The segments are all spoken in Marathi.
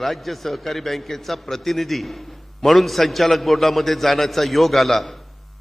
राज्य सहकारी बँकेचा प्रतिनिधी म्हणून संचालक बोर्डामध्ये जाण्याचा योग आला.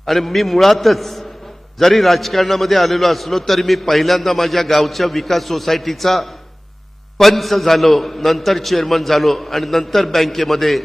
आणि मी मुळातच जरी राजकारणामध्ये आलेलो असलो तरी मी पहिल्यांदा माझ्या गावच्या विकास सोसायटीचा पंच झालो नंतर चेअरमन झालो आणि नंतर बँकेमध्ये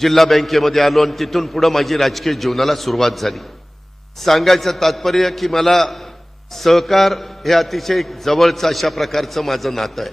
जिल्हा बँकेमध्ये आलो आणि तिथून पुढे माझी राजकीय जीवनाला सुरुवात झाली. सांगायचं तात्पर्य की मला सहकार हे अतिशय जवळचं अशा प्रकारचं माझं नातं आहे.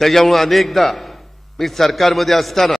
त्याच्यामुळे अनेकदा मी सरकारमध्ये असताना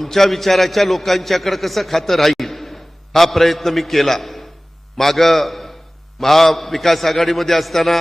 आमच्या विचाराच्या लोकांच्याकडे कसं खातं राहील हा प्रयत्न मी केला. माग महाविकास आघाडीमध्ये असताना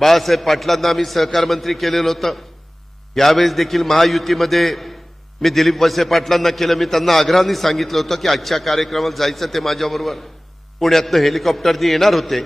बाळासाहेब पाटलांना आम्ही सहकार मंत्री केलेलं होतं. यावेळेस देखील महायुतीमध्ये मी दिलीप वळसे पाटलांना केलं. मी त्यांना आग्रहाने सांगितलं होतं की आजच्या कार्यक्रमाला जायचं ते माझ्याबरोबर. पुण्यातनं हेलिकॉप्टरनी येणार होते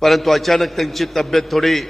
परंतु अचानक त्यांची तब्येत थोडी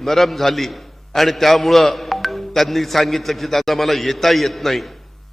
नरम झाली आणि त्यामुळं त्यांनी सांगितलं की दादा मला येता येत नाही.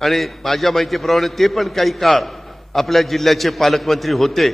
आणि माझ्या माहितीप्रमाणे ते पण काही काळ आपल्या जिल्ह्याचे पालकमंत्री होते.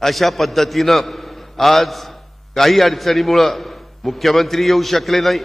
अशा पद्धतीनं आज काही अडचणीमुळं मुख्यमंत्री येऊ शकले नाही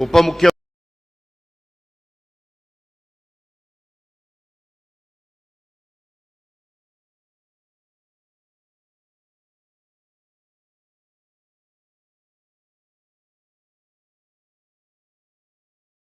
उपमुख्य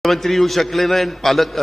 मंत्री येऊ शकले नाही आणि पालक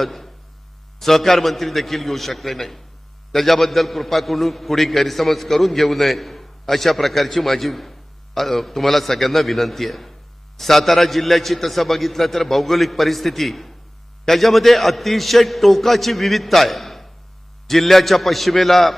सहकार मंत्री देखील येऊ शकले नाही. त्याच्याबद्दल कृपा करून कुणी गैरसमज करून घेऊ नये अशा प्रकारची माझी तुम्हाला सगळ्यांना विनंती आहे. सातारा जिल्ह्याची तसं बघितलं तर भौगोलिक परिस्थिती त्याच्यामध्ये अतिशय टोकाची विविधता आहे. जिल्ह्याच्या पश्चिमेला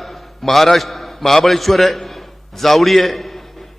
महाराष्ट्र महाबळेश्वर आहे जावळी आहे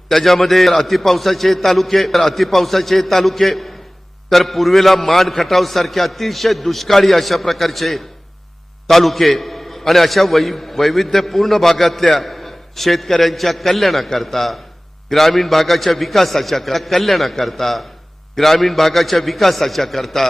त्याच्यामध्ये अतिपावसाचे तालुके अतिपावसाचे तालुके तर पूर्वेला मान खटाव सारखे अतिशय दुष्काळी अशा प्रकारचे तालुके आणि अशा वै वैविध्यपूर्ण भागातल्या शेतकऱ्यांच्या कल्याणाकरता ग्रामीण भागाच्या विकासाच्या कल्याणाकरता ग्रामीण भागाच्या विकासाच्या करता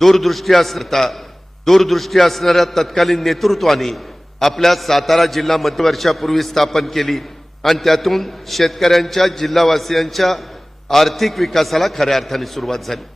दूरदृष्टी असता दूरदृष्टी असणाऱ्या तत्कालीन नेतृत्वाने आपल्या सातारा जिल्हा मध्यवर्षापूर्वी स्थापन केली आणि त्यातून शेतकऱ्यांच्या जिल्हावासियांच्या आर्थिक विकासाला खऱ्या अर्थाने सुरुवात झाली.